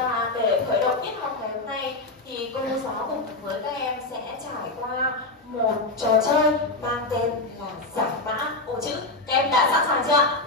Và để khởi động tiết học ngày hôm nay thì cô giáo cùng với các em sẽ trải qua một trò chơi mang tên là giải mã ô chữ. Các em đã sẵn sàng chưa?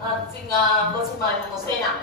À, xin, uh, cô xin mời một C nào.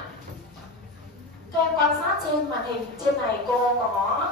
Các em quan sát trên màn hình trên này cô có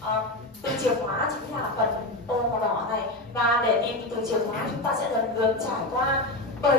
uh, từ chìa khóa chính là phần ô màu đỏ này và để tìm từ chìa khóa chúng ta sẽ lần lượt trải qua 7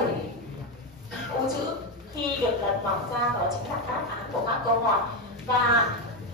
ô chữ khi được lật mỏng ra đó chính là đáp án của các câu hỏi. Và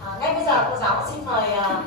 à, ngay bây giờ cô giáo xin mời à,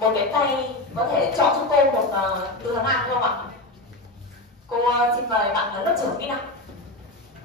một cái tay có thể chọn cho cô một à, từ hàng ngang không ạ? Cô à, xin mời bạn lớp trưởng đi nào?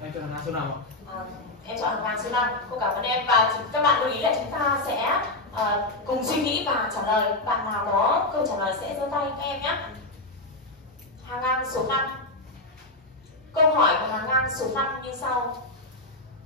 Em chọn hàng ngang số nào ạ? À, em chọn hàng ngang số 5 cô cảm ơn em. Và các bạn lưu ý là chúng ta sẽ à, cùng suy nghĩ và trả lời. Bạn nào có câu trả lời sẽ giơ tay các em nhé. Hàng ngang số 5 câu hỏi của hàng ngang số 5 như sau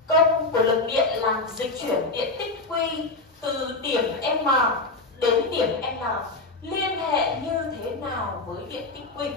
công của lực điện làm dịch chuyển điện tích quy từ điểm M đến điểm N. Liên hệ như thế nào với điện tích quy?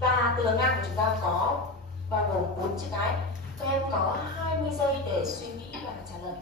Và từ ngang của chúng ta có bao gồm bốn chữ cái. Các em có 20 giây để suy nghĩ và trả lời.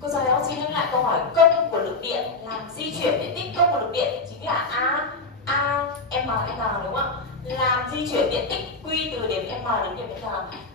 Cô giáo xin nhắc lại câu hỏi, công của lực điện làm di chuyển điện tích, công của lực điện chính là a a, m, n, đúng không ạ? Làm di chuyển điện tích quy từ điểm M đến điểm N.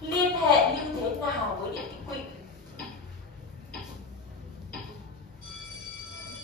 Liên hệ như thế nào với điện tích Q?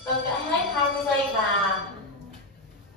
Vâng, đã hết 20 giây và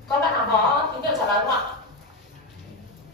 có bạn nào có tín hiệu trả lời không ạ?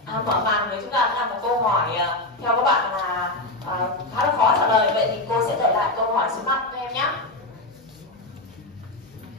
À, mở màn với chúng ta là một câu hỏi à, theo các bạn là à, khá là khó trả lời vậy thì cô sẽ để lại câu hỏi số 5 các em nhé.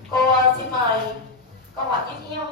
Cô à, xin mời câu hỏi tiếp theo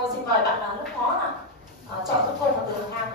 cô xin mời bạn là lớp phó nào à, chọn giúp cô một từ hàng ngang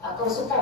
à, câu số 1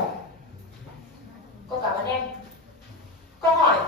cô cảm ơn em câu hỏi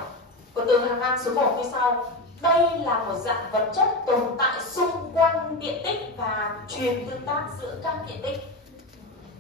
của từ hàng ngang số 1 như sau đây là một dạng vật chất tồn tại xung quanh điện tích và truyền tương tác giữa các điện tích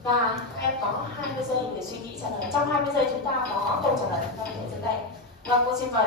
và các em có 20 giây để suy nghĩ trả lời trong 20 giây chúng ta có câu trả lời chúng ta thể giơ tay vâng cô xin mời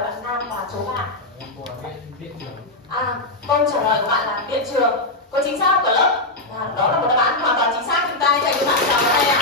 bạn nam chú À, câu trả lời của bạn là điện trường có chính xác của lớp? À, đó là một đáp án hoàn toàn chính xác. Chúng ta dành cho bạn chào đây ạ.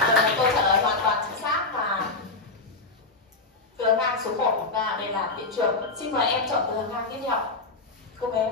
À, câu trả lời hoàn toàn chính xác và từ hàng ngang số 1 của chúng ta đây là điện trường xin mời em chọn từ hàng ngang tiếp theo. Cô bé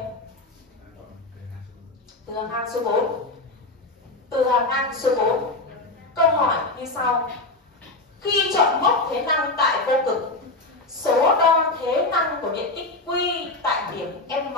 từ hàng ngang số 4 từ hàng ngang số 4 câu hỏi như sau. Khi chọn mốc thế năng tại vô cực? Số đo thế năng của điện tích Q tại điểm M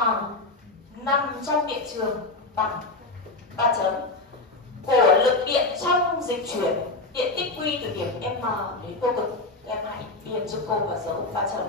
nằm trong điện trường bằng ba chấm. Của lực điện trong dịch chuyển, điện tích Q từ điểm M đến vô cực, em hãy điền cho cô và dấu ba chấm.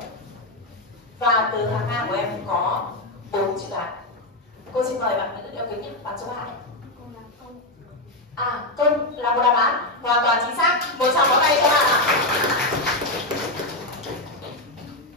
Và từ hàng ngang của em có bốn chữ cái. Cô xin mời bạn nữ đeo kính nhé, bạn số hai. À công là một đáp án hoàn toàn chính xác. Một tràng pháo tay các bạn ạ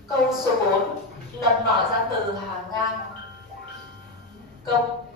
câu số 4 lần mở ra từ hàng ngang. Câu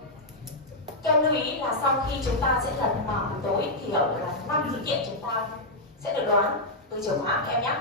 các lưu ý là sau khi chúng ta sẽ lần mở tối thiểu là 5 dữ kiện chúng ta sẽ được đoán từ chìa khóa các em nhé?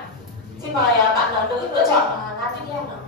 Xin mời à, bạn là nữ lựa chọn là ngang tiếp theo nào.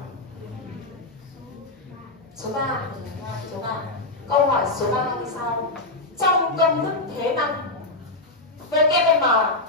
Số 3 số 3 câu hỏi số 3 như sau. Trong công thức thế năng VKM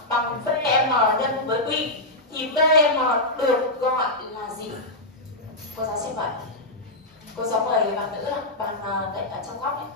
bằng VM nhân với Q thì VM được gọi là gì? Cô giáo xin mời. Cô giáo mời bạn nữ bạn à, đấy ở trong góc đấy.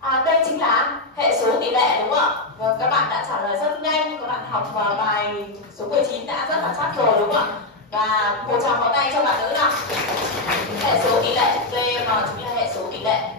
À, đây chính là hệ số tỷ lệ đúng không ạ? Các bạn đã trả lời rất nhanh, các bạn học vào bài số 19 đã rất là chắc rồi đúng không ạ? Và một tràng pháo tay cho bạn nữ nào. Hệ số tỷ lệ VM chính là hệ số tỷ lệ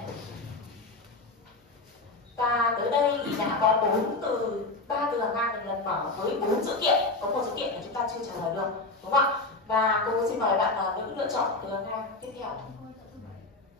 và tới đây thì đã có bốn từ, ba từ hàng ngang được lần mở với bốn dữ kiện. Có một dữ kiện mà chúng ta chưa trả lời được, đúng không ạ? Và cô xin mời bạn là nữ lựa chọn từ hàng ngang tiếp theo.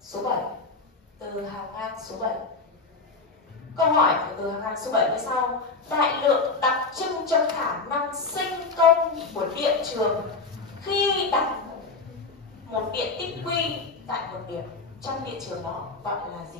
Số 7 từ hàng ngang số 7 câu hỏi của từ hàng ngang số 7 như sau. Đại lượng đặc trưng cho khả năng sinh công của điện trường. Khi đặt một điện tích quy tại một điểm trong điện trường đó, gọi là gì?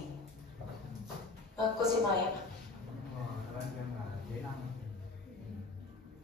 Vâng, cô xin mời em.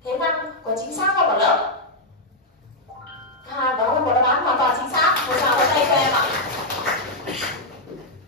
Thế năng có chính xác không ở lớp? À, đó là một đáp án hoàn toàn chính xác. Một tràng vỗ tay cho em ạ.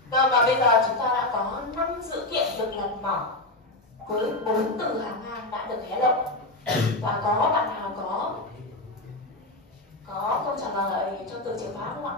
Vâng, và bây giờ chúng ta đã có năm dữ kiện được lần mỏ với bốn từ hàng ngang đã được hé lộ và có bạn nào có có câu trả lời cho từ chìa khóa không ạ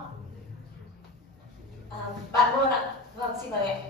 à, bạn luôn ạ vâng xin mời em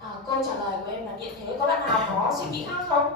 à, câu trả lời của em là điện thế có bạn nào có suy nghĩ khác không?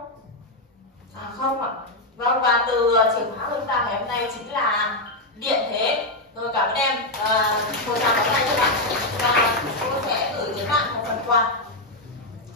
À không ạ. Vâng và từ chìa khóa của chúng ta ngày hôm nay chính là điện thế. Rồi cảm ơn em. À, cô chào các bạn. Và cô sẽ gửi đến bạn một phần quà.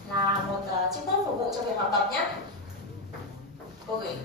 Là một uh, chiếc bút phục vụ cho việc học tập nhé. Cô gửi.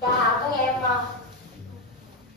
Và các em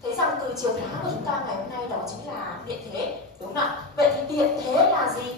thấy rằng từ chìa khóa của chúng ta ngày hôm nay đó chính là điện thế đúng không ạ. Vậy thì điện thế là gì?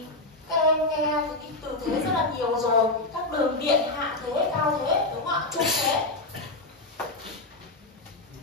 Các em nghe cái từ thế rất là nhiều rồi. Các đường điện hạ thế, cao thế, đúng không ạ? Trung thế.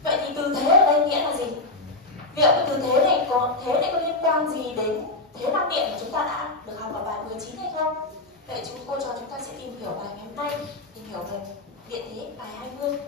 Vậy thì từ thế ở đây nghĩa là gì? Liệu cái từ thế này có, thế này có liên quan gì đến thế năng điện mà chúng ta đã được học ở bài 19 hay không? Vậy chúng cô trò chúng ta sẽ tìm hiểu bài ngày hôm nay, tìm hiểu về điện thế, bài 20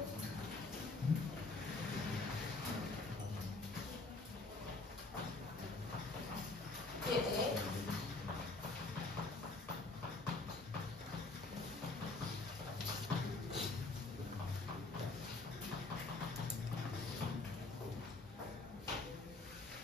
điện thế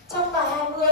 Trong bài 20,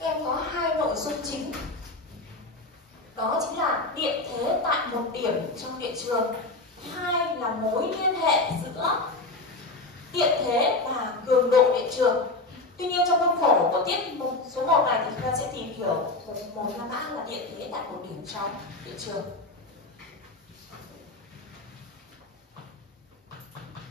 các em có hai nội dung chính. Đó chính là điện thế tại một điểm trong điện trường. Hai là mối liên hệ giữa điện thế và cường độ điện trường. Tuy nhiên trong khuôn khổ của tiết số 1 này thì chúng ta sẽ tìm hiểu một la mã là điện thế tại một điểm trong điện trường.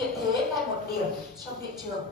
điện thế tại một điểm trong hiện trường.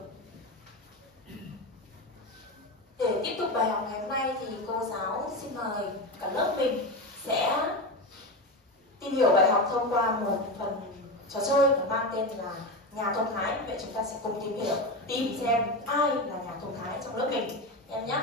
Để tiếp tục bài học ngày hôm nay thì cô giáo xin mời cả lớp mình sẽ tìm hiểu bài học thông qua một phần trò chơi mang tên là nhà thông thái. Vậy chúng ta sẽ cùng tìm hiểu, tìm xem ai là nhà thông thái trong lớp mình. Em nhé.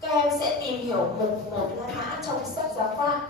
Các em sẽ tìm hiểu mục một la mã trong sách giáo khoa.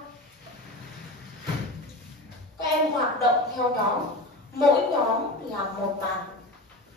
Các em hoạt động theo nhóm mỗi nhóm là một bàn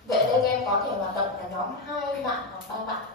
vậy đây các em có thể hoạt động là nhóm hai bạn hoặc ba bạn.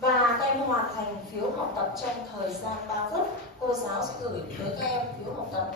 Và các em hoàn thành phiếu học tập trong thời gian 3 phút, cô giáo sẽ gửi tới các em phiếu học tập.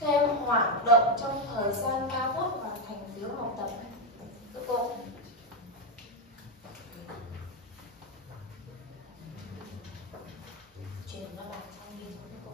Các em hoạt động trong thời gian 3 phút hoàn thành phiếu học tập các cô chuyển vào bàn sang ghi cho các cô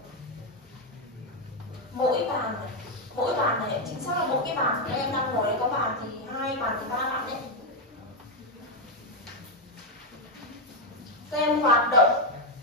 mỗi bàn này mỗi bàn chính xác là mỗi cái bàn các em đang ngồi, có bàn thì hai, bàn thì ba bạn đấy các em hoạt động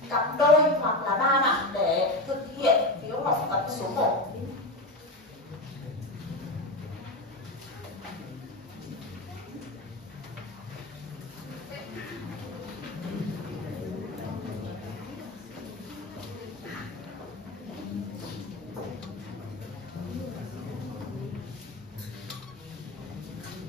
cặp đôi hoặc là ba bạn để thực hiện phiếu học tập số 1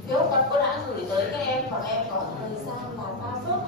phiếu học tập cô đã gửi tới các em và các em có thời gian là 3 phút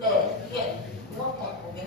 để thực hiện phiếu học tập của mình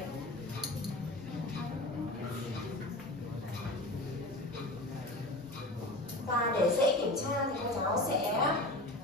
và để dễ kiểm tra thì cô giáo sẽ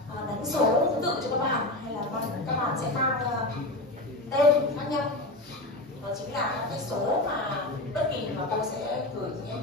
ờ, đánh số thứ tự cho các bạn, hay là các bạn sẽ mang ờ, tên khác nhau. Đó chính là các cái số mà bất kỳ mà cô sẽ gửi nhé.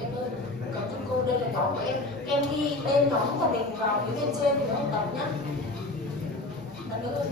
Em ơi, có thưa cô đây là nhóm của em. Em ghi tên nhóm của mình vào phía bên trên để học tập nhé Lần nữa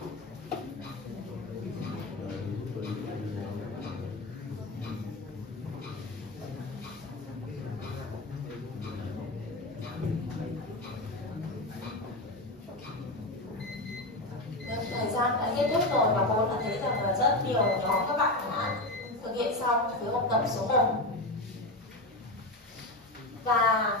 và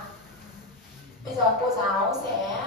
bây giờ cô giáo sẽ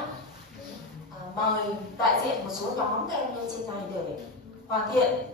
ờ, mời đại diện một số nhóm các em lên trên này để hoàn thiện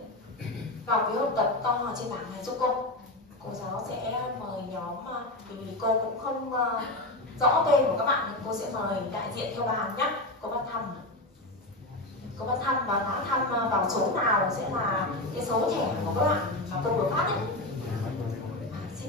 vào phiếu học tập câu hỏi trên bảng này giúp cô. Cô giáo sẽ mời nhóm ờ, vì cô cũng không ờ, rõ tên của các bạn nên cô sẽ mời đại diện theo bàn nhé. Cô bác thăm. Cô bác thăm và đã thăm vào số nào sẽ là cái số thẻ của các bạn mà cô vừa phát ấy.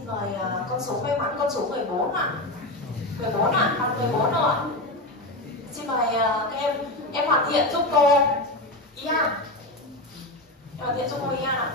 À, uh, con số may mắn con số 14 ạ. à. 14 ạ à, 14 rồi. Xin mời uh, các em em hoàn thiện giúp cô. Ia hoàn thiện giúp cô Ia nào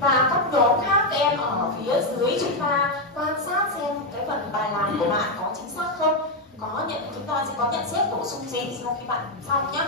và các nhóm khác các em ở phía dưới chúng ta quan sát xem cái phần bài làm của bạn có chính xác không. Có nhận chúng ta sẽ có nhận xét bổ sung gì sau khi bạn xong nhé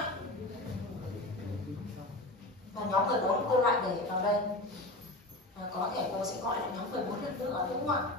và nhóm 14 cô lại để vào đây có thể cô sẽ gọi lại nhóm 14 lần nữa đúng không ạ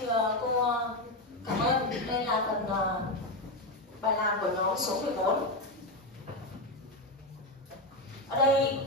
chưa cô cảm ơn đây là phần uh, bài làm của nhóm số 14 ở đây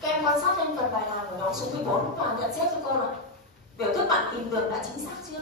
các em quan sát lên phần bài làm của nhóm số 14 và nhận xét cho cô là biểu thức bạn tìm được đã chính xác chưa?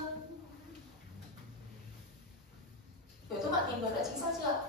Biểu thức bạn tìm được đã chính xác chưa?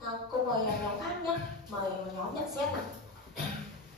À, cô mời nhóm khác nhé. Mời nhóm nhận xét này.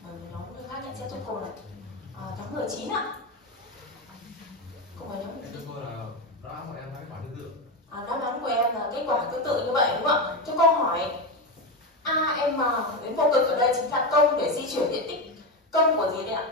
Mời nhóm khác nhận xét cho cô này. À, nhóm 19 ạ. Của Cho cô là đáp án của em là kết quả tương tự. À, đáp án của em là kết quả tương tự như vậy đúng không ạ? Cho câu hỏi AM đến vô cực ở đây chính là công để di chuyển điện tích. Công của gì đấy ạ?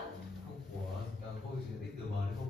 Công của di chuyển tích từ M đến vô.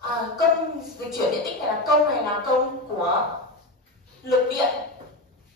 À, công di chuyển điện tích này là công này là công của lực điện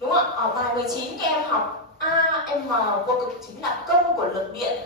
đúng không ạ? Ở bài 19 các em học AM vô cực chính là công của lực điện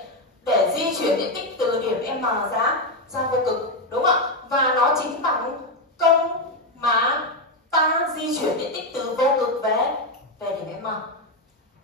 để di chuyển điện tích từ điểm M ra ra vô cực đúng không ạ? và nó chính bằng công mà ta di chuyển điện tích từ vô cực về về điểm M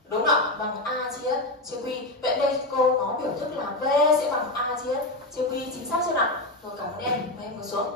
đúng không ạ bằng a chia chia q. Vậy đây cô có biểu thức là v sẽ bằng a chia chia q chính xác chưa nào? Rồi cảm ơn em mời em ngồi xuống.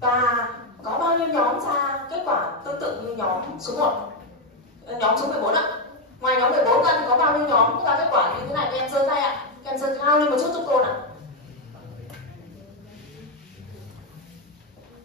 Và có bao nhiêu nhóm ra kết quả tương tự như nhóm số 1 ờ, nhóm số 14 ạ. Ngoài nhóm 14 ra thì có bao nhiêu nhóm ra kết quả như thế này? Các em giơ tay ạ. Các em giơ cao lên một chút giúp cô nào.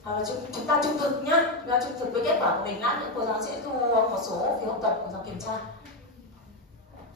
À, chúng, chúng ta trung thực nhá. Chúng ta trung thực với kết quả của mình. Lát nữa cô giáo sẽ thu một số phiếu học tập của giáo kiểm tra.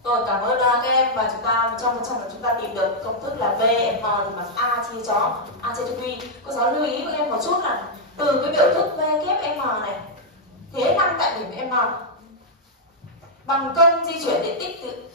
Rồi cảm ơn à, các em. Và chúng ta trong trong trăm là chúng ta tìm được công thức là v m thì bằng a chia cho a chia cho q cô giáo lưu ý với em một chút là từ cái biểu thức v kép m này thế năng tại điểm m. Bằng công di chuyển điện tích từ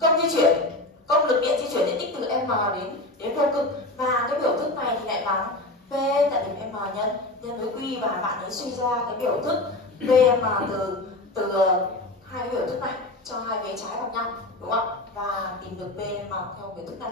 công di chuyển công lực điện di chuyển điện tích từ m đến đến vô cực. Và cái biểu thức này thì lại bằng V tại điểm M nhân nhân với Q và bạn ấy suy ra cái biểu thức VM từ từ ờ, hai cái biểu thức này cho hai vế trái bằng nhau đúng không và tìm được VM theo biểu thức này.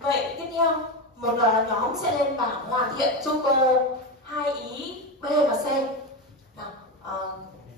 Vậy tiếp theo một nhóm sẽ lên bảng hoàn thiện giúp cô hai ý B và C. Nào à,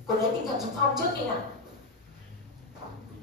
cô lấy tinh thần trong phong trước đi nào.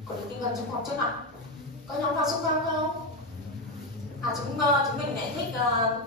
Cô lấy tinh thần trong phong trước nào. Có nhóm nào xung quanh không? À chúng uh, chúng mình lại thích uh,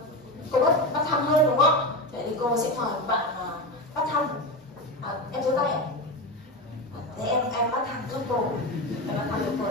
cô bắt bắt thăm hơn đúng không? Vậy thì cô sẽ mời bạn uh, bắt thăm. À, em giơ tay ạ. À, thế em em bắt thăm giúp cô. Em bắt thăm giúp cô.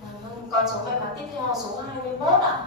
Vâng, con số may mắn tiếp theo số 21 ạ. À.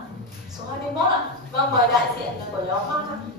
số 21 ạ. À. vâng mời đại diện của nhóm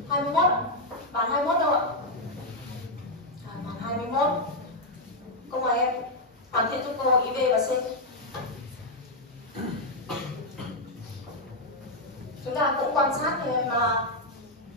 21 ạ. À. bàn 21 đâu ạ? À, bàn 21 cô mời em hoàn thiện cho cô ý và C. chúng ta cũng quan sát thêm uh,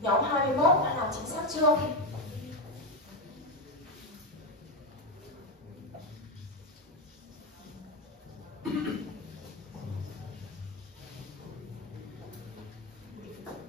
nhóm 21 đã làm chính xác chưa?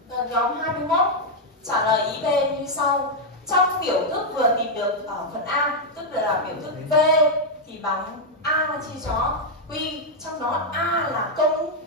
Ờ, nhóm 21 trả lời ý B như sau. Trong biểu thức vừa tìm được ở phần A tức là biểu thức V thì bằng A chia cho Q trong đó A là công.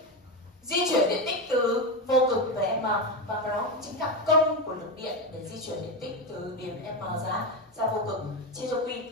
Di chuyển điện tích từ vô cực về M, và đó chính là công của lực điện để di chuyển điện tích từ điểm M ra ra vô cực chia cho Q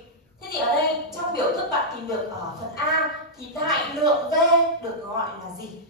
Thế thì ở đây, trong biểu thức bạn tìm được ở phần A, thì đại lượng V được gọi là gì?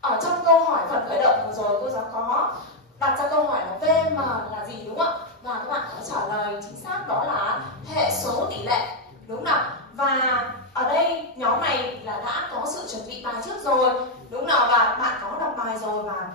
Ở trong câu hỏi phần khởi động vừa rồi, cô giáo có đặt ra câu hỏi là VM là gì, đúng không ạ? Và các bạn có trả lời chính xác đó là hệ số tỷ lệ, đúng không Và ở đây, nhóm này là đã có sự chuẩn bị bài trước rồi, đúng nào và bạn có đọc bài rồi và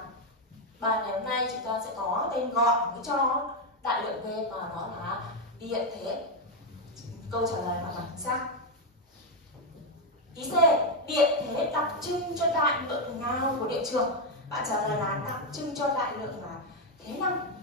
bài ngày hôm nay chúng ta sẽ có tên gọi mới cho đại lượng V mà đó là điện thế. Câu trả lời hoàn toàn xác ý C, điện thế đặc trưng cho đại lượng nào của điện trường? Bạn trả lời là đặc trưng cho đại lượng là thế năng.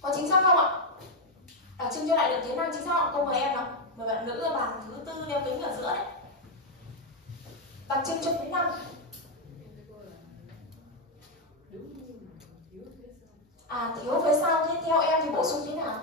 Có chính xác không ạ? Đặc trưng cho đại lượng thế năng chính xác không? Câu mời em nào mời bạn nữ ở bàn thứ tư đeo kính ở giữa đấy. Đặc trưng cho thế năng. À thiếu phía sau thế theo em thì bổ sung thế nào?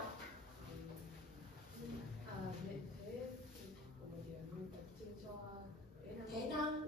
Thế năng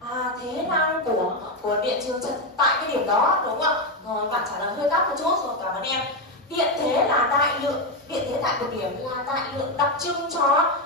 à thế năng của của điện trường tại cái điểm đó đúng không ạ? Rồi bạn trả lời hơi gấp một chút rồi cảm ơn em. Điện thế là đại lượng điện thế tại một điểm là đại lượng đặc trưng cho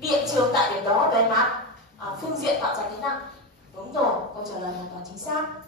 điện trường tại điểm đó về mặt à, phương diện tạo ra thế năng. Đúng rồi câu trả lời hoàn toàn chính xác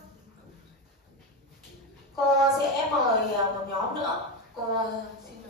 cô sẽ mời à, một nhóm nữa. Cô à, xin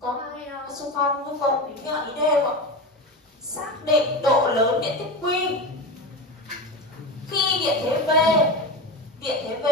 có ai xung phong giúp cô ý, ý đề không xác định độ lớn điện tích quy. Khi điện thế V điện thế V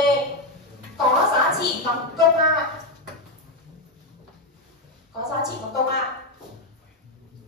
có giá trị bằng công A. Có giá trị bằng công A.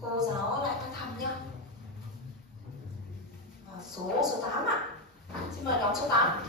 Cô giáo lại các thầm nhá. Số số 8 ạ. À. xin mời nhóm số 8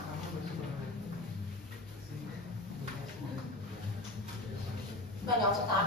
mời nhóm số 8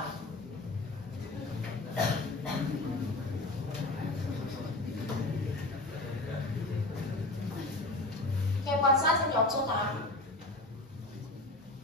Em quan sát xem nhóm số 8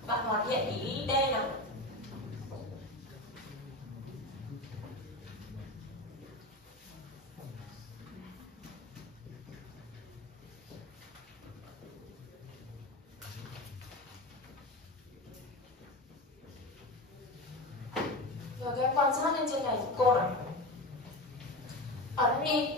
Bạn hoàn thiện ý D nào? Rồi các em quan sát lên trên này giúp cô nào Ấn đi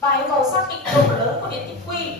Bài yêu cầu xác định độ lớn của điện tích quy,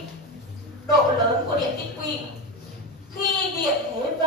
Độ lớn của điện tích quy Khi điện thế V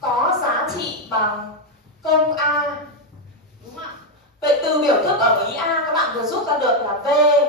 có giá trị bằng công A, Đúng không ạ? Vậy từ biểu thức ở ý A các bạn vừa rút ra được là V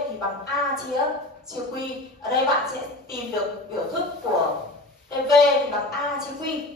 thì bằng A chia chia Q Ở đây bạn sẽ tìm được biểu thức của V thì bằng A chia Q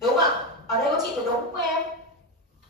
Đúng không ạ? Ở đây có chị thì đúng không em?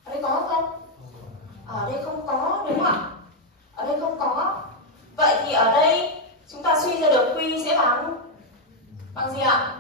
Ở đây có không? Ở đây không có đúng không ạ? Ở đây không có Vậy thì ở đây chúng ta suy ra được Q sẽ bằng Bằng gì ạ?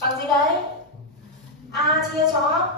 Bằng gì đấy? A chia cho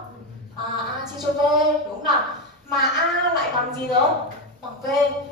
à, A chia cho V đúng nào? Mà A lại bằng gì nữa Bằng V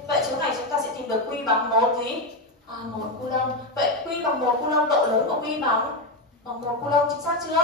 Vậy chỗ này chúng ta sẽ tìm được Q bằng một gì? À, một coulomb Vậy Q bằng một coulomb độ lớn của Q bằng Bằng một coulomb chính xác chưa?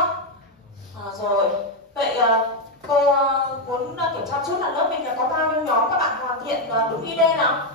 À, rồi Vậy ờ, cô ờ, muốn ờ, kiểm tra chút là lớp mình là có bao nhiêu nhóm các bạn hoàn thiện đúng ID nào?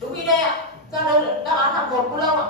Đúng ID ạ. Ra đây đáp án là một lâu ạ.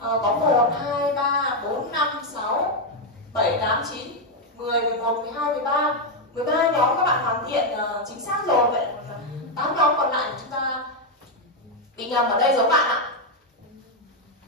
à, có 1, 2, 3, 4, 5, 6, 7, 8, 9, 10, 11, 12, 13 13 nhóm các bạn hoàn thiện chính xác rồi Vậy 8 nhóm còn lại chúng ta bị nhầm ở đây giống bạn ạ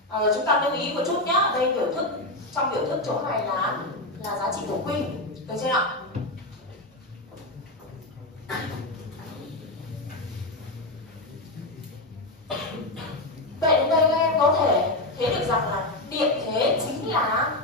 à, Chúng ta lưu ý một chút nhé Ở đây biểu thức Trong biểu thức chỗ này là là giá trị của quy. Được chưa ạ? Vậy đến đây các em có thể thấy được rằng là điện thế chính là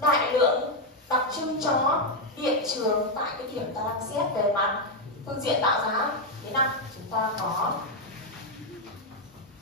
đại lượng đặc trưng cho điện trường tại cái điểm ta đang xét về mặt phương diện tạo giá thế nào chúng ta có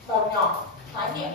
một nhỏ khái niệm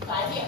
khái niệm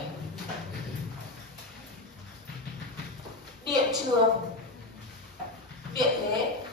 điện trường điện thế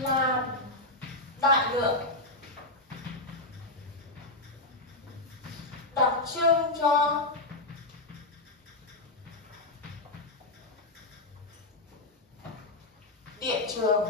là đại lượng đặc trưng cho điện trường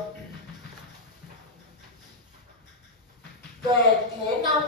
về thế năm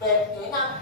về thế năm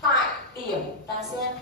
tại điểm ta xét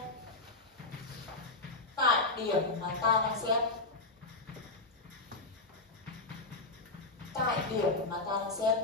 tại điểm mà ta đang xét tại điểm xét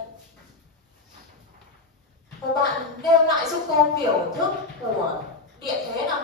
và bạn nêu lại giúp cô biểu thức của điện thế nào?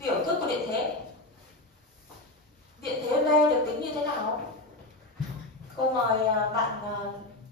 Biểu thức của điện thế. Điện thế V được tính như thế nào? Cô mời à, bạn à,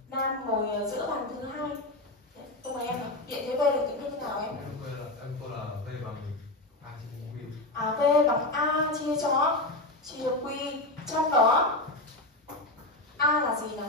Nam ngồi giữa bàn thứ hai. Cô mời em điện thế V được tính như thế nào em? Là v bằng a chia cho q à V bằng A chia cho chia Q trong đó A là gì nào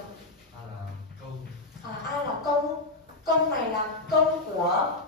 à A là công? Công này là công của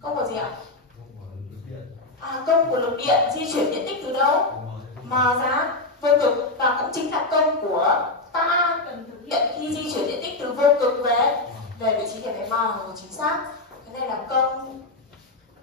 công của gì ạ? Công của lực điện à công của lực điện di chuyển điện tích từ đâu? Mà giá vô cực, và cũng chính là công của ta cần thực hiện khi di chuyển điện tích từ vô cực về. Về vị trí điểm m rồi chính xác. Cái này là công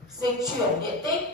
dịch chuyển điện tích.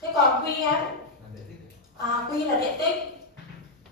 Thế còn q em à q là điện tích.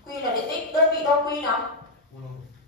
Q là điện tích, đơn vị đo q nào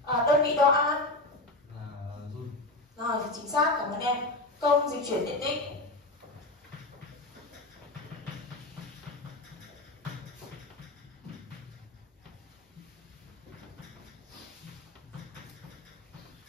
à, đơn vị đo a là joule rồi chính xác cảm ơn em. Công dịch chuyển điện tích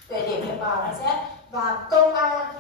về điểm điểm vào đã xét và công a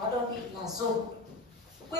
có đơn vị là joule q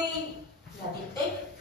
là điện tích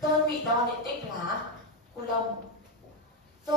đơn vị đo điện tích là coulomb v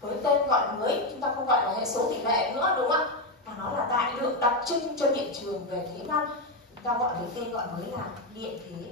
với tên gọi mới chúng ta không gọi là hệ số tỷ lệ nữa đúng không ạ? Mà nó là đại lượng đặc trưng cho điện trường về thế năng chúng ta gọi với tên gọi mới là điện thế.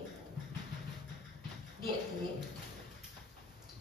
Điện thế.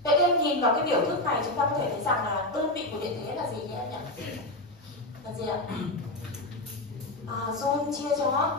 Vậy em nhìn vào cái biểu thức này chúng ta có thể thấy rằng là đơn vị của điện thế là gì nhé em nhỉ? Là gì ạ? À, joule chia cho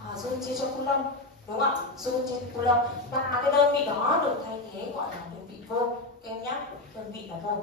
à, joule chia cho coulomb đúng không ạ? Joule chia cho coulomb. Và cái đơn vị đó được thay thế gọi là đơn vị vô em nhé đơn vị là một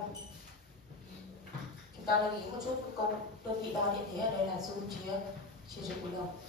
chúng ta lưu ý một chút, công đơn vị đo điện thế ở đây là dung chia chia dung của đồng.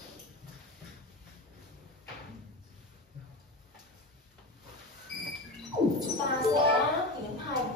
Chúng ta sẽ tiến hành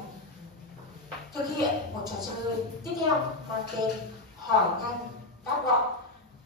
thực hiện một trò chơi tiếp theo mang tên hỏi nhanh đáp gọn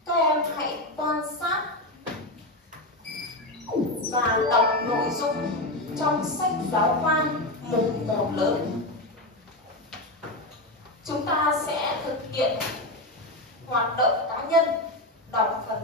các em hãy quan sát và đọc nội dung trong sách giáo khoa một một lớn. Chúng ta sẽ thực hiện hoạt động cá nhân, đọc phần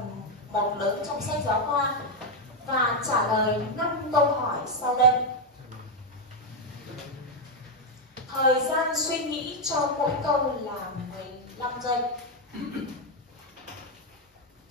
một lớn trong sách giáo khoa và trả lời 5 câu hỏi sau đây. Thời gian suy nghĩ cho mỗi câu là 15 giây.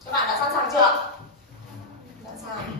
Các bạn đã sẵn sàng chưa? Sẵn sàng.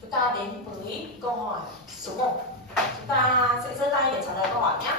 Chúng ta đến với câu hỏi số 1 Chúng ta sẽ giơ tay để trả lời câu hỏi nhé.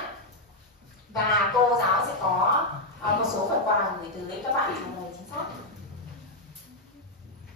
Và cô giáo sẽ có à, một số phần quà gửi tới các bạn trả lời chính xác.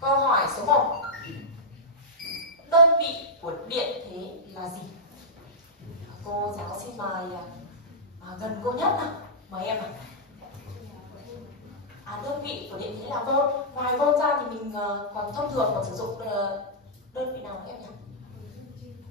Câu hỏi số 1 Đơn vị của điện thế là gì? Cô giáo xin mời à, à, gần cô nhất nào? Mời em ạ. À, đơn vị của điện thế là volt ngoài volt ra thì mình ờ, còn thông thường còn sử dụng ờ, đơn vị nào em nhỉ?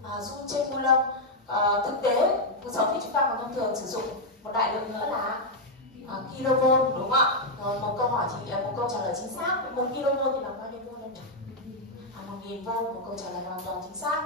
À, dung trên cu lông à, ờ, thực tế cuộc sống thì chúng ta còn thông thường sử dụng một đại lượng nữa là ờ, à, kV đúng không ạ? Rồi một câu hỏi chỉ một câu trả lời chính xác. Một kV thì là bao nhiêu vô em à, một nghìn vô một câu trả lời hoàn toàn chính xác.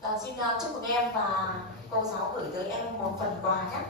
À, xin uh, chúc mừng em và cô giáo gửi tới em một phần quà nhé.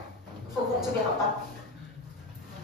Phục vụ cho việc học tập.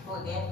Gửi em.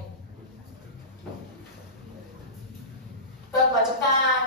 Vâng và chúng ta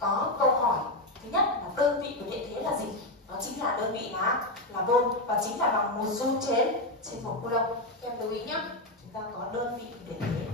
có câu hỏi thứ nhất là đơn vị của điện thế là gì? Đó chính là đơn vị là là volt và chính là bằng một joule trên trên một coulomb. Các em lưu ý nhé. Chúng ta có đơn vị của điện thế.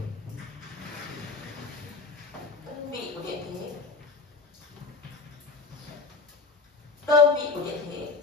Đơn vị của điện thế. Đơn vị của điện thế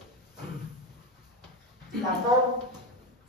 là vôn.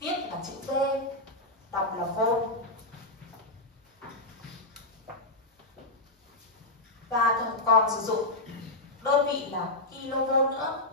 Viết là chữ V, đọc là vôn. và còn sử dụng đơn vị là kV nữa.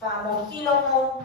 Và một kV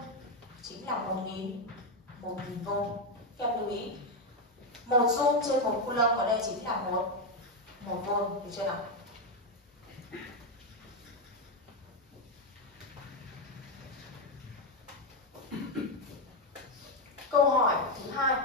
chính là một nghìn một nghìn volt các em lưu ý, một dung trên một coulomb ở đây chính là một một volt được chưa nào? Câu hỏi thứ hai.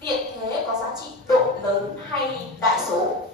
Điện thế có giá trị độ lớn hay đại số?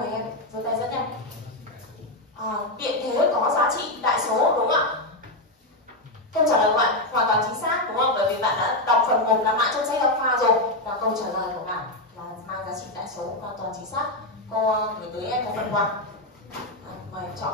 À, câu mời em giơ tay rất nhanh à, điện thế có giá trị đại số đúng không ạ câu trả lời của bạn hoàn toàn chính xác đúng không bởi vì bạn đã đọc phần một là mã trong sách giáo khoa rồi và câu trả lời của bạn là mang giá trị đại số hoàn toàn chính xác cô ờ, gửi tới em một phần quà à, mời em chọn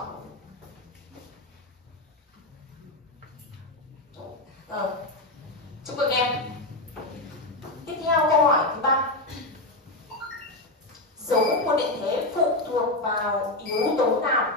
ờ. chúc mừng em tiếp theo câu hỏi thứ ba dấu của điện thế phụ thuộc vào yếu tố nào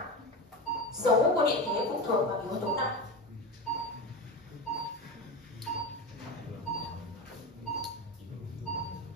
dấu của điện thế phụ thuộc vào yếu tố nào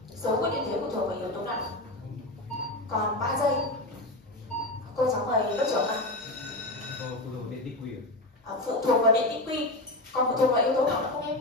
dấu của điện thế phụ thuộc vào yếu tố nào còn 3 giây cô giáo mời lớp trưởng ạ Cô phụ thuộc điện tích quỷ à, phụ thuộc vào điện tích quy còn phụ thuộc vào yếu tố nào nữa không em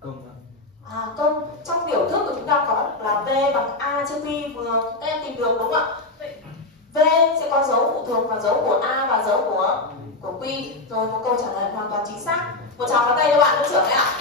Công á à, công trong biểu thức của chúng ta có là v bằng a trên q vừa các em tìm được đúng không ạ v sẽ có dấu phụ thuộc vào dấu của a và dấu của của q rồi một câu trả lời hoàn toàn chính xác một tràng pháo tay cho bạn lớp trưởng đấy ạ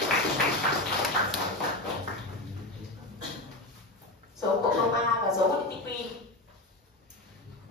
dấu của công a và dấu của điện tích q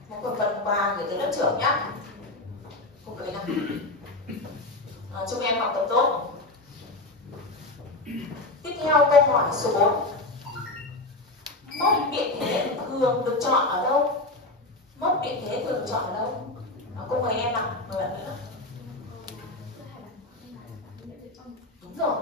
một phần phần quà gửi tới lớp trưởng nhé cô gửi nào à, chúc em học tập tốt tiếp theo câu hỏi số 4 mốc điện thế thường được chọn ở đâu? Mốc điện thế thường chọn ở đâu? À, cô mời em nào mời bạn nữa. Đúng rồi.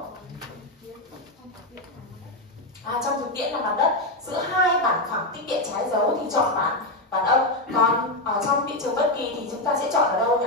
À, trong thực tiễn là bản đất giữa hai bản phẳng tích điện trái dấu thì chọn bản bản âm. Còn ở trong điện trường bất kỳ thì chúng ta sẽ chọn ở đâu nhỉ?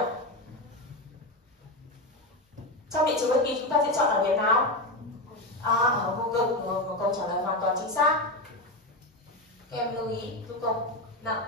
Trong điện trường bất kỳ chúng ta sẽ chọn ở điểm nào? À, ở vô cực một, câu trả lời hoàn toàn chính xác em lưu ý giúp cô nào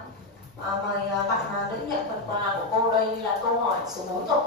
à, mời à, bạn à, nữ nhận phần quà của cô đây là câu hỏi số 4 rồi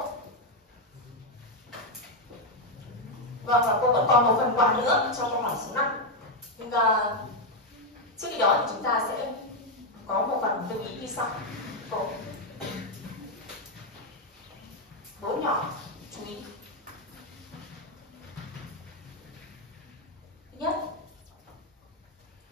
vâng và cô vẫn còn một phần quà nữa trong câu hỏi số 5 nhưng à, trước khi đó thì chúng ta sẽ có một phần lưu ý như sau. Cô bố nhỏ chú ý. Thứ nhất,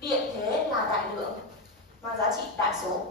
điện thế là đại lượng mang giá trị đại số.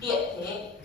Điện thế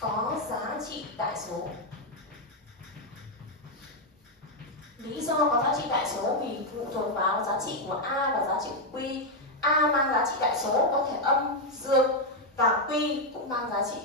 có giá trị đại số. Lý do có giá trị đại số vì phụ thuộc vào giá trị của A và giá trị của Q. A mang giá trị đại số có thể âm, dương và Q cũng mang giá trị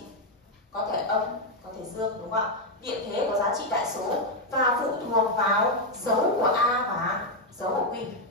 có thể âm, có thể dương đúng không ạ? Điện thế có giá trị đại số và phụ thuộc vào dấu của A và dấu của Q.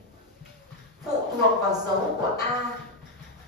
Phụ thuộc vào dấu của A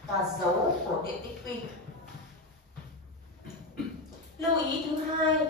và dấu của điện tích Q. Lưu ý thứ hai,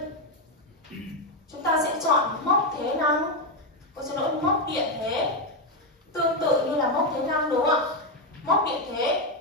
chúng ta sẽ chọn mốc thế năng. có xin lỗi, mốc điện thế. Tương tự như là mốc thế năng đúng không ạ? Mốc điện thế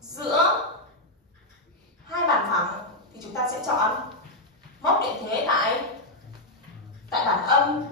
giữa hai bản phẳng thì chúng ta sẽ chọn mốc điện thế tại tại bản âm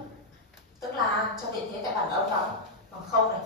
tức là cho điện thế tại bản âm đó bằng không này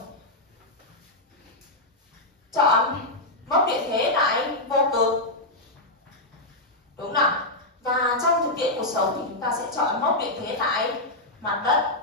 chọn mốc điện thế tại vô cực. Đúng nào? Và trong thực tiễn cuộc sống thì chúng ta sẽ chọn mốc điện thế tại mặt đất.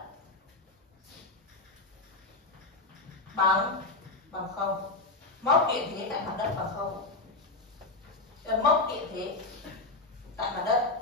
Bằng bằng không. Mốc điện thế tại mặt đất bằng không. Ờ, mốc điện thế tại mặt đất.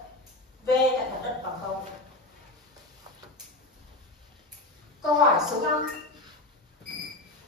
V tại mặt đất bằng không. Câu hỏi số 5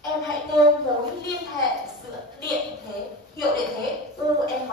em hãy nêu mối liên hệ giữa điện thế, hiệu điện thế UMN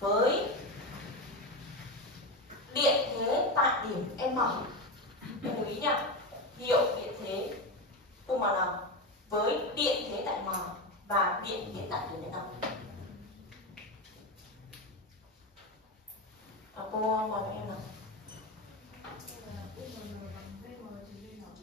với điện thế tại điểm M. Em lưu ý nha, hiệu điện thế UMN với điện thế tại M và điện thế tại điểm N. Ờ, cô mời em nào.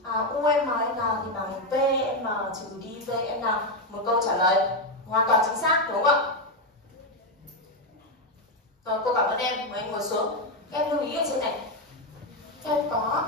À, UMN thì bằng VM trừ đi VN một câu trả lời hoàn toàn chính xác đúng không ạ? Rồi cô cảm ơn em mời anh ngồi xuống. Em lưu ý ở trên này. Em có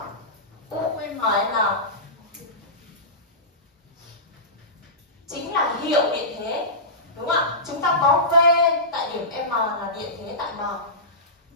UMN chính là hiệu điện thế đúng không ạ? Chúng ta có V tại điểm M là điện thế tại M.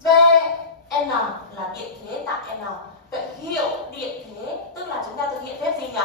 VN là điện thế tại N vậy hiệu điện thế tức là chúng ta thực hiện phép gì nhỉ?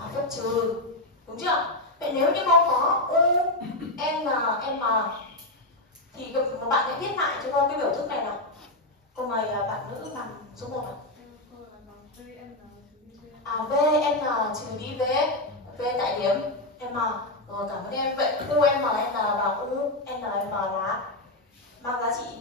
À, phép trừ đúng chưa? Vậy nếu như con có U N M thì các bạn hãy viết lại cho con cái biểu thức này nào. Cô mời à, bạn nữ làm số 1 nào. À n trừ đi V. V tại điểm M. Rồi cảm ơn em. Vậy u em và UNM là mang giá trị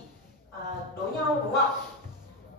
à, đối nhau đúng không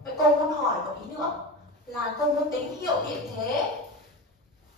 vậy cô muốn hỏi một ý nữa là cô muốn tính hiệu điện thế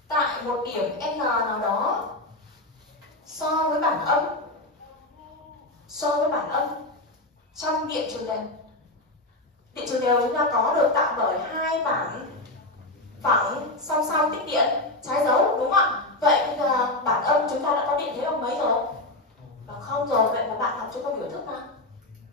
tại một điểm n nào đó so với bản âm, so với bản âm trong điện trường đều điện trường đều chúng ta có được tạo bởi hai bản phẳng song song tích điện trái dấu, đúng không ạ? Vậy là bản âm chúng ta đã có điện thế bằng mấy rồi? Bằng không rồi, vậy mà bạn học cho con biểu thức nào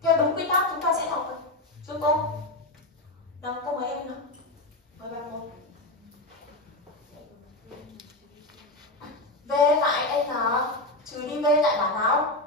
theo đúng quy tắc chúng ta sẽ học được chưa cô Đâu, câu mấy em nào mời bạn một v lại n trừ đi v tại bản nào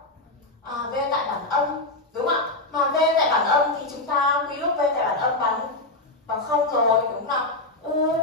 à, v tại bản âm đúng không ạ? Mà v tại bản âm thì chúng ta quy ước v tại bản âm bằng bằng không rồi đúng không ạ? u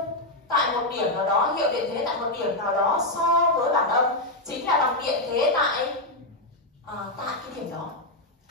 tại một điểm nào đó hiệu điện thế tại một điểm nào đó so với bản âm. Chính là bằng điện thế tại à, tại cái điểm đó.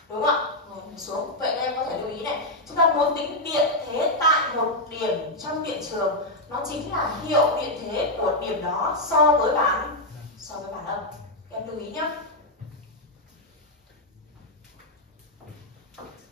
Đúng không ạ? Ừ, xuống. Vậy em có thể lưu ý này. Chúng ta muốn tính điện thế một điểm trong điện trường. Nó chính là hiệu điện thế của điểm đó so với bản, so với bản âm. Em lưu ý nhé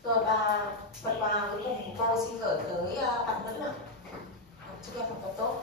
rồi và phần quà cuối cùng cô xin gửi tới à, bạn nữ nào chúc em học tập tốt.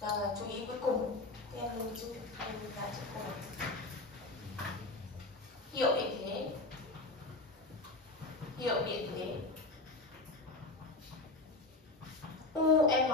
Và chú ý cuối cùng. Các em lưu chú lưu lại cho cô hiệu điện thế. Hiệu điện thế. UMN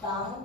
bằng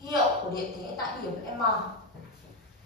hiệu của điện thế tại điểm M.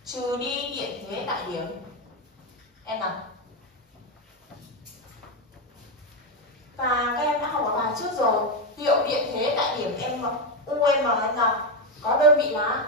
Trừ đi điện thế tại điểm N. Và các em đã học ở bài trước rồi. Hiệu điện thế tại điểm M UMN có đơn vị là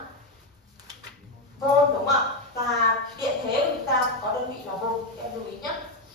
volt đúng không ạ? Và điện thế của chúng ta có đơn vị là vôn em lưu ý nhé.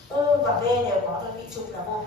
U và V đều có đơn vị chung là vôn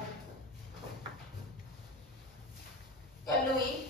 em lưu ý,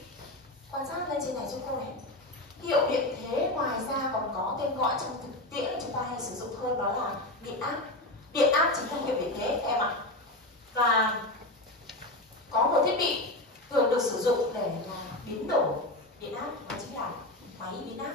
quan sát lên trên này cho cô này. Hiệu điện thế ngoài ra còn có tên gọi trong thực tiễn chúng ta hay sử dụng hơn, đó là điện áp. Điện áp chính là hiệu điện thế, em ạ. Và có một thiết bị thường được sử dụng để là biến đổi điện áp, đó chính là máy biến áp.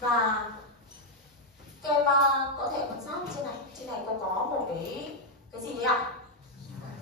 Và các em có thể quan sát trên này. Trên này có có một cái cái gì đấy ạ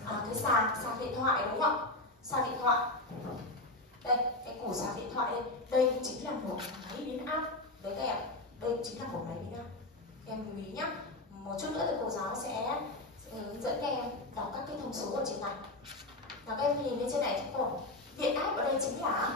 à, cái sạc sạc điện thoại đúng không sạc điện thoại. Đây cái củ sạc điện thoại đây. Đây chính là một máy biến áp đấy các em đây chính là một máy biến áp em lưu ý nhé một chút nữa thì cô giáo sẽ, sẽ hướng dẫn các em đọc các cái thông số ở trên này. Và các em nhìn lên trên này cho cô điện áp ở đây chính là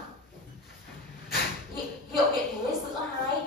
hiệu, hiệu điện thế giữa hai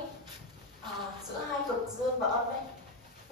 à, giữa hai cực dương và âm đấy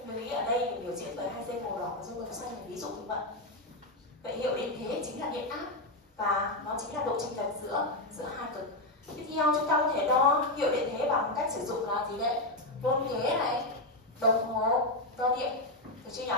mình nghĩ ở đây mình biểu diễn bởi hai dây màu đỏ và dương màu xanh là ví dụ như vậy. Vậy hiệu điện thế chính là điện áp và nó chính là độ chênh lệch giữa giữa hai cực. Tiếp theo chúng ta có thể đo hiệu điện thế bằng cách sử dụng là gì đấy vôn thế này đồng hồ đo điện. Được chưa nhỉ?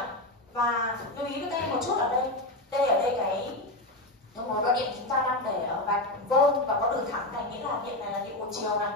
Và lưu ý với các em một chút ở đây. Đây ở đây cái đồng hồ đo điện chúng ta đang để ở vạch vôn và có đường thẳng này nghĩa là điện này là điện một chiều này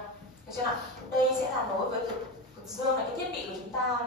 được chưa nào? Đây sẽ là nối với cực, cực dương là cái thiết bị của chúng ta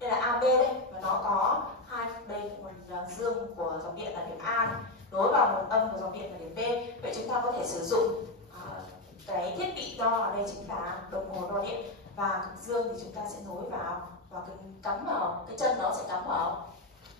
đây là AB đây và nó có hai đây nguồn dương của dòng điện là điểm A này. Nối vào nguồn âm của dòng điện là điểm B. Vậy chúng ta có thể sử dụng uh, cái thiết bị đo ở đây chính là đồng hồ đo điện. Và cực dương thì chúng ta sẽ nối vào và cái cắm vào cái chân nó sẽ cắm vào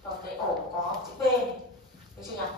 vào cái ổ có chữ B. Được chưa nhỉ?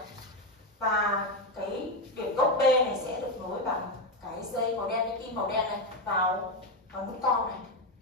Và cái điểm gốc B này sẽ được nối bằng cái dây màu đen cái kim màu đen này vào vào mũi con này.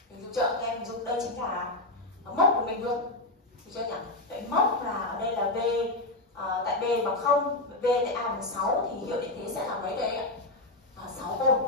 Thì giúp trợ các em dùng đây chính là mốc của mình luôn. Thì chưa nhỉ? Vậy mốc là ở đây là V à, tại B bằng không V tại A bằng 6 thì hiệu điện thế sẽ là mấy đấy ạ? À, 6 ôm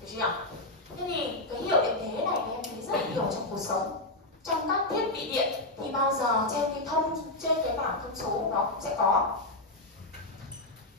được chưa nhỉ? Thế thì cái hiệu điện thế này em thấy rất nhiều trong cuộc sống. Trong các thiết bị điện thì bao giờ trên cái thông trên cái bảng thông số nó cũng sẽ có.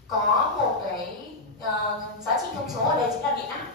Có một cái uh, giá trị thông số ở đây chính là điện áp.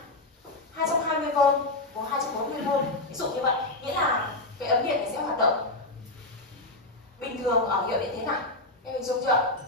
220V của 240V ví dụ như vậy nghĩa là cái ấm điện sẽ hoạt động bình thường ở hiệu điện thế này. Em hình dung chưa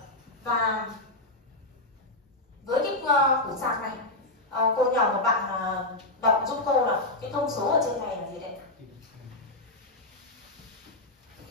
và với cái ờ, uh, củ sạc này uh, cô nhỏ của bạn uh, đọc giúp cô là cái thông số ở trên này là gì đấy?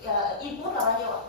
Uh, input là bao nhiêu ạ?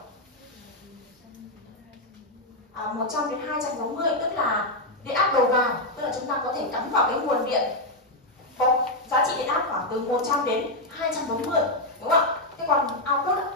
À, 100 đến 240 tức là điện áp đầu vào tức là chúng ta có thể cắm vào cái nguồn điện. Có giá trị điện áp khoảng từ 100 đến 240 đúng không ạ? Thế còn output ạ?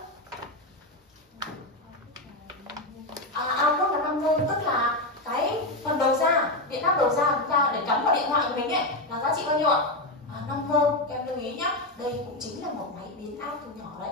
À, output là 5 v tức là cái phần đầu ra điện áp đầu ra chúng ta để cắm vào điện thoại của mình ấy là giá trị bao nhiêu ạ? À, 5 v em lưu ý nhé đây cũng chính là một máy biến áp thu nhỏ đấy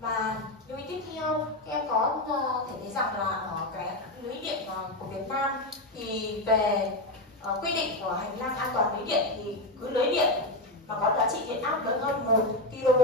và lưu ý tiếp theo các em có ờ, thể thấy rằng là ở cái lưới điện ờ, của Việt Nam thì về ờ, quy định của hành lang an toàn lưới điện thì cứ lưới điện mà có giá trị điện áp lớn hơn 1 kV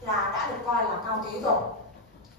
là đã được coi là cao thế rồi.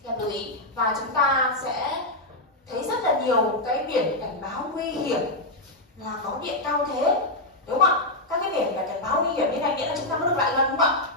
Em lưu ý. Và chúng ta sẽ thấy rất là nhiều cái biển cảnh báo nguy hiểm là có điện cao thế đúng không ạ? Các cái biển cảnh báo nguy hiểm như này nghĩa là chúng ta mới được lại gần đúng không ạ?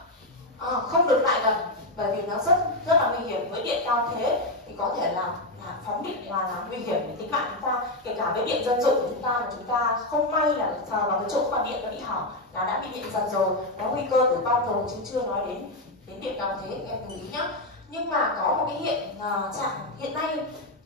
À, không được lại gần bởi vì nó rất rất là nguy hiểm với điện cao thế. Thì có thể là, là phóng điện và là nguy hiểm đến tính mạng chúng ta. Kể cả với điện dân dụng của chúng ta mà chúng ta không may là sờ vào cái chỗ mà điện nó bị hỏng là đã bị điện giật rồi. Có nguy cơ tử vong rồi chứ chưa nói đến đến điện cao thế em lưu ý nhé nhưng mà có một cái hiện uh, trạng hiện nay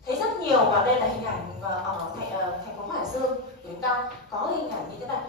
thấy rất nhiều và đây là hình ảnh uh, ở thành, uh, ờ, thành phố Hải Dương. Chúng ta có hình ảnh như thế này.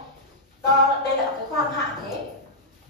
Đó, đây là cái khoang hạ thế.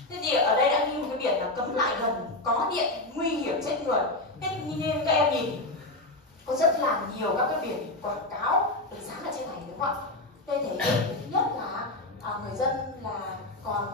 Thế thì ở đây đã ghi một cái biển là cấm lại gần có điện nguy hiểm chết người. Thế nên các em nhìn có rất là nhiều các cái biển quảng cáo được dán ở trên này đúng không ạ? Đây thể hiện thứ nhất là à, người dân là còn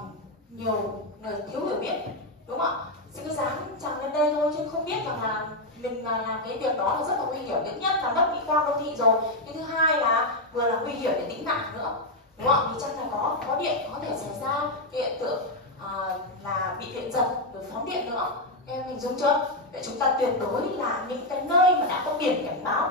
nhiều người thiếu hiểu biết đúng không ạ? Sẽ cứ dán chẳng lên đây thôi chứ không biết rằng là mình là làm cái việc đó là rất là nguy hiểm. Thứ nhất là mất mỹ quan đô thị rồi. Cái thứ hai là vừa là nguy hiểm để tính mạng nữa đúng không ạ? Vì chắc là có có điện có thể xảy ra cái hiện tượng à, là bị điện giật rồi phóng điện nữa em hình dung chưa để chúng ta tuyệt đối là những cái nơi mà đã có biển cảnh báo.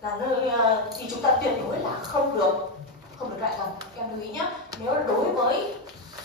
Là nơi ờ, thì chúng ta tuyệt đối là không được không được lại gần em lưu ý nhé nếu đối với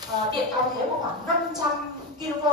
uh, điện cao thế của khoảng 500 kV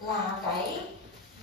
là cái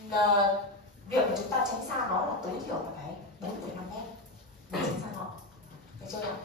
uh, việc mà chúng ta tránh xa nó là tối thiểu là phải 4,5 mét. Để tránh xa nó. Được chưa nào?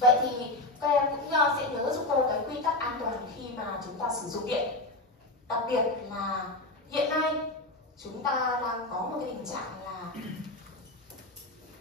Vậy thì các em cũng sẽ nhớ giúp cô cái quy tắc an toàn khi mà chúng ta sử dụng điện. Đặc biệt là hiện nay chúng ta đang có một cái tình trạng là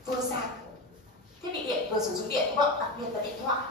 vừa sạc thiết bị điện vừa sử dụng điện đúng không đặc biệt là điện thoại.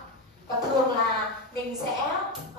Và thường là mình sẽ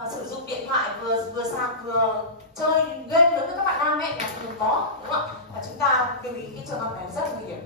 uh, sử dụng điện thoại vừa vừa sạc vừa chơi game đối với các bạn nam ấy là thường có đúng không và chúng ta lưu ý cái trường hợp này rất nguy hiểm.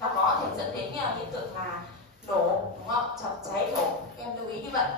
Nó có thể dẫn đến ờ, hiện tượng là nổ đúng không chập cháy nổ. Em lưu ý như vậy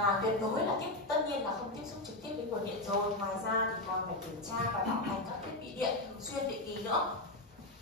và tuyệt đối là tiếp tất nhiên là không tiếp xúc trực tiếp với nguồn điện rồi. Ngoài ra thì còn phải kiểm tra và bảo hành các thiết bị điện thường xuyên định kỳ nữa.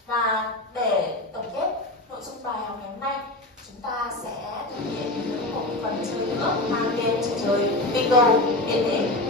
Và để tổng kết nội dung bài học ngày hôm nay, chúng ta sẽ thực hiện một phần chơi nữa, mang tên trò chơi bingo điện thế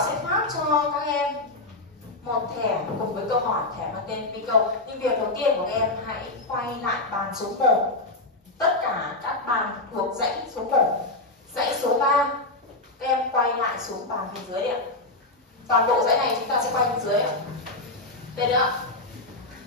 sẽ phát cho các em một thẻ cùng với câu hỏi, thẻ mang tên bingo. Nhưng việc đầu tiên của các em hãy quay lại bàn số 1 tất cả các bàn thuộc dãy số 1 dãy số 3 các em quay lại xuống bàn phía dưới đi ạ. Toàn bộ dãy này chúng ta sẽ quay bên dưới ạ. Đây nữa.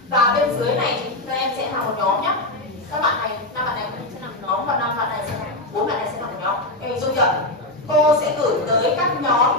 Và bên dưới này các em sẽ làm một nhóm nhé. Các bạn này, năm bạn này sẽ làm nhóm và năm bạn này sẽ làm, bốn bạn này sẽ làm một nhóm. Em hình dung chưa cô sẽ gửi tới các nhóm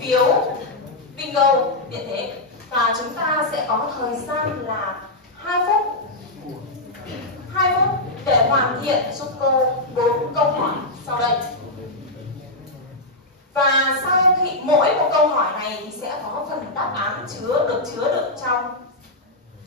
phiếu bingo, điện thế. Và chúng ta sẽ có thời gian là 2 phút. 2 phút để hoàn thiện giúp cô bốn câu hỏi sau đây. Và sau khi mỗi một câu hỏi này thì sẽ có phần đáp án chứa được chứa được trong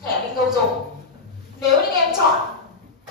thẻ bingo dùng nếu như em chọn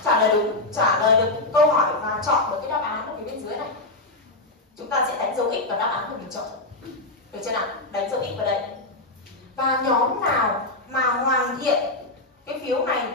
trả lời đúng, trả lời được câu hỏi và chọn được cái đáp án ở phía bên dưới này, chúng ta sẽ đánh dấu x vào đáp án của mình chọn được chưa nào? Đánh dấu x vào đây. Và nhóm nào mà hoàn thiện cái phiếu này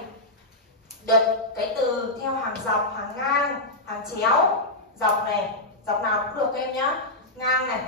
được cái từ theo hàng dọc, hàng ngang, hàng chéo, dọc này, dọc nào cũng được em nhá. Ngang này,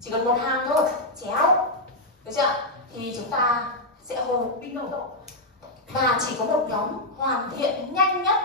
chỉ cần một hàng thôi, chéo. Được chưa? Thì chúng ta sẽ hồ binh đồng độ và chỉ có một nhóm hoàn thiện nhanh nhất,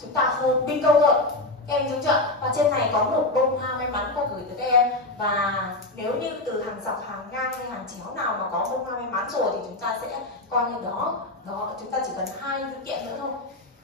chúng ta hồ binh câu thôi các em đúng chưa và trên này có một bông hoa may mắn cô gửi tới các em. Và nếu như từ hàng dọc, hàng ngang hay hàng chéo nào mà có bông hoa may mắn rồi thì chúng ta sẽ coi như đó. Đó, chúng ta chỉ cần hai dữ kiện nữa thôi.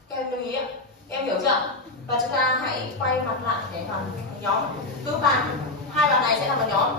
Các em lưu ý ạ. Các em hiểu chưa? Và chúng ta hãy quay mặt lại để làm nhóm. Cứ bàn hai bàn này sẽ là một nhóm.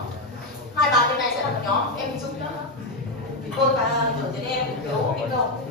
Hai bàn bên này sẽ là một nhóm. Em giúp nữa cô và hiểu cho em thiếu không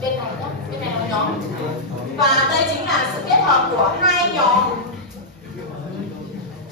bên này nhé bên này là nhóm. Và đây chính là sự kết hợp của hai nhóm.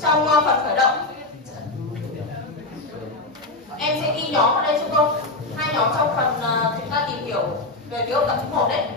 Trong uh, phần khởi động. Em sẽ ghi nhóm ở đây cho cô. Hai nhóm trong phần uh, chúng ta tìm hiểu về biểu tập số một đấy.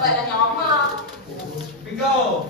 Vậy là nhóm ờ, bingo.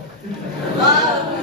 Vâng,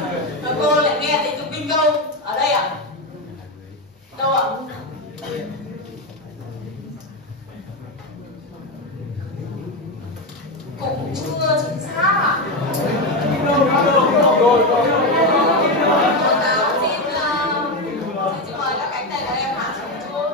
cô lại nghe thấy từ bingo ở đây à? Đâu ạ? Cũng chưa chính xác ạ. Cô giáo xin, ờ, xin mời các cánh tay của em hạ xuống chút.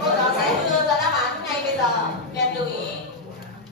Cô giáo sẽ đưa ra đáp án ngay bây giờ. Em lưu ý.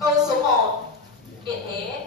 Câu số 1 điện thế.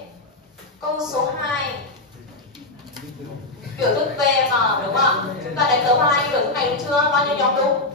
Câu số 2 biểu thức VM đúng không? Chúng ta đánh dấu vào hai biểu thức này đúng chưa? Bao nhiêu nhóm đúng?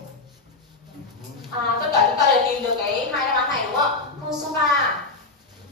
À, tất cả chúng ta đều tìm được cái hai đáp án này đúng không? Câu số 3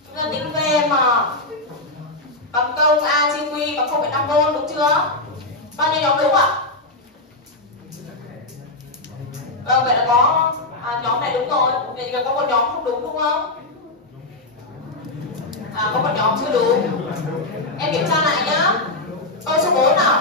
chúng ta tính VM bằng công A chia Q bằng 0,5 mol đúng chưa? Bao nhiêu nhóm đúng ạ? Vâng, vậy là có à, nhóm này đúng rồi. Vậy là có một nhóm không đúng đúng không? À, có một nhóm chưa đúng. Em kiểm tra lại nhá. Câu số 4 nào.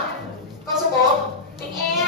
Câu số 4 tính E.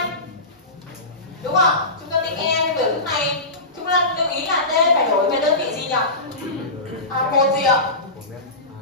Đúng không? Chúng ta tính E thì biểu thức này chúng ta lưu ý là D phải đổi về đơn vị gì nhỉ? À, một gì ạ?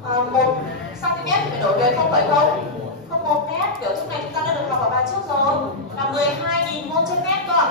À, 1 cm phải đổi về 0,001 mét. Biểu thức này chúng ta đã được học ở bài trước rồi. Là 12.000 mol trên mét cơ.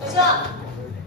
Được chưa?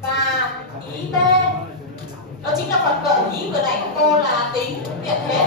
Và ý B đó chính là phần gợi ý vừa nãy của cô là tính điện thế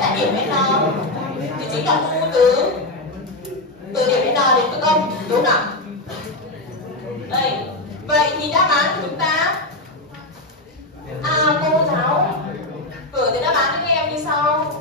tại điểm N từ từ điểm đến N đến từ công. Đúng không? đây. Vậy thì đáp án của chúng ta à cô giáo gửi tới đáp án cho các em như sau.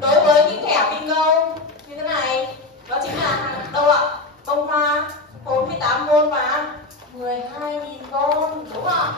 Đối với những thẻ bingo như thế này, đó chính là đâu ạ? Bông hoa 48 môn và 12.000 con đúng không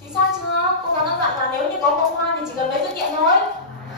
chính xác chưa? Cô giáo đang dặn là nếu như có bông hoa thì chỉ cần mấy dữ kiện thôi.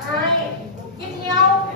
Hai. Tiếp theo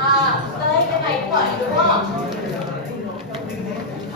à đây cái này cũng vậy đúng không?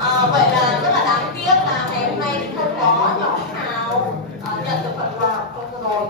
À, vậy là rất là đáng tiếc là ngày hôm nay không có nhỏ nào à, nhận được phần quà không vừa rồi.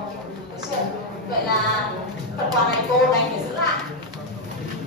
Vậy là phần quà này cô đánh để giữ lại.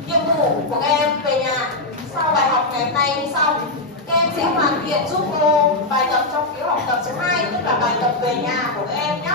Nhiệm vụ của các em về nhà. Sau bài học ngày hôm nay như sau các em sẽ hoàn thiện giúp cô bài tập trong phiếu học tập số 2 tức là bài tập về nhà của các em nhé.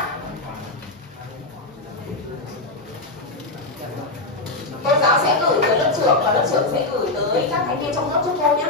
cô giáo sẽ gửi tới lớp trưởng và lớp trưởng sẽ gửi tới các thành viên trong lớp giúp cô nhé.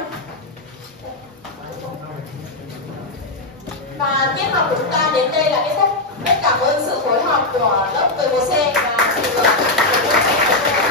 Và tiết học của chúng ta đến đây là kết thúc. Rất cảm ơn sự phối hợp của lớp 11C và của